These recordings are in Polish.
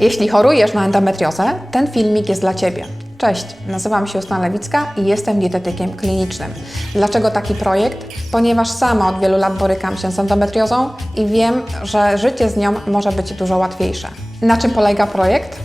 Jeśli chorujesz na endometriozę, ten filmik jest dla Ciebie. Cześć, nazywam się Justyna Lewicka i jestem dietetykiem klinicznym. Dlaczego taki projekt? Ponieważ sama od wielu lat borykam się z endometriozą i wiem, że życie z nią może być dużo łatwiejsze. Na czym polega projekt?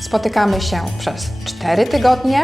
Spotykamy się przez 4 tygodnie.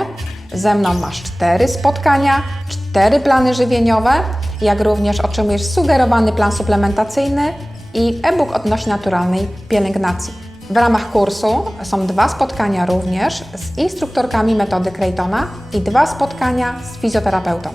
Ze mną masz 4 spotkania, 4 plany żywieniowe, jak również otrzymujesz sugerowany plan suplementacyjny i e-book odnośnie naturalnej pielęgnacji. W ramach kursu są dwa spotkania również z instruktorkami metody Creighton'a i dwa spotkania z fizjoterapeutą.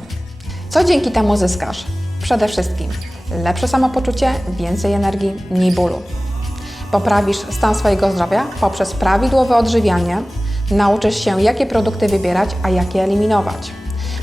Co dzięki temu zyskasz? Przede wszystkim lepsze samopoczucie, więcej energii, mniej bólu. Poprawisz stan swojego zdrowia poprzez prawidłowe odżywianie, nauczysz się, jakie produkty wybierać, a jakie eliminować.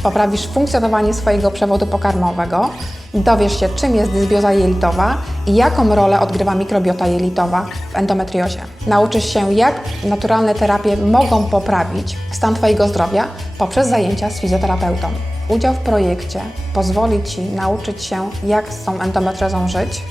Poprawisz funkcjonowanie swojego przewodu pokarmowego, dowiesz się, czym jest dysbioza jelitowa i jaką rolę odgrywa mikrobiota jelitowa w endometriozie. Nauczysz się, jak naturalne terapie mogą poprawić stan Twojego zdrowia poprzez zajęcia z fizjoterapeutą. Udział w projekcie pozwoli Ci nauczyć się, jak z tą endometriozą żyć,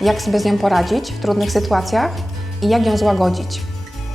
jak sobie z nią poradzić w trudnych sytuacjach i jak ją złagodzić.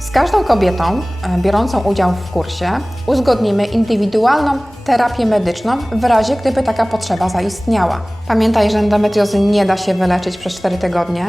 Z każdą kobietą e, biorącą udział w kursie uzgodnimy indywidualną terapię medyczną w razie, gdyby taka potrzeba zaistniała. Pamiętaj, że endometriozy nie da się wyleczyć przez 4 tygodnie,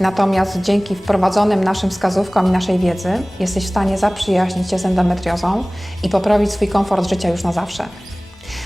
natomiast dzięki wprowadzonym naszym wskazówkom i naszej wiedzy jesteś w stanie zaprzyjaźnić się z endometriozą i poprawić swój komfort życia już na zawsze.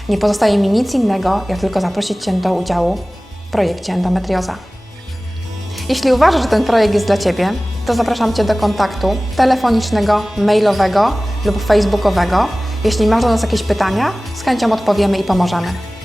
Nie pozostaje mi nic innego, jak tylko zaprosić Cię do udziału w projekcie Endometrioza. Jeśli uważasz, że ten projekt jest dla Ciebie, to zapraszam Cię do kontaktu telefonicznego, mailowego lub facebookowego. Jeśli masz do nas jakieś pytania, z chęcią odpowiemy i pomożemy.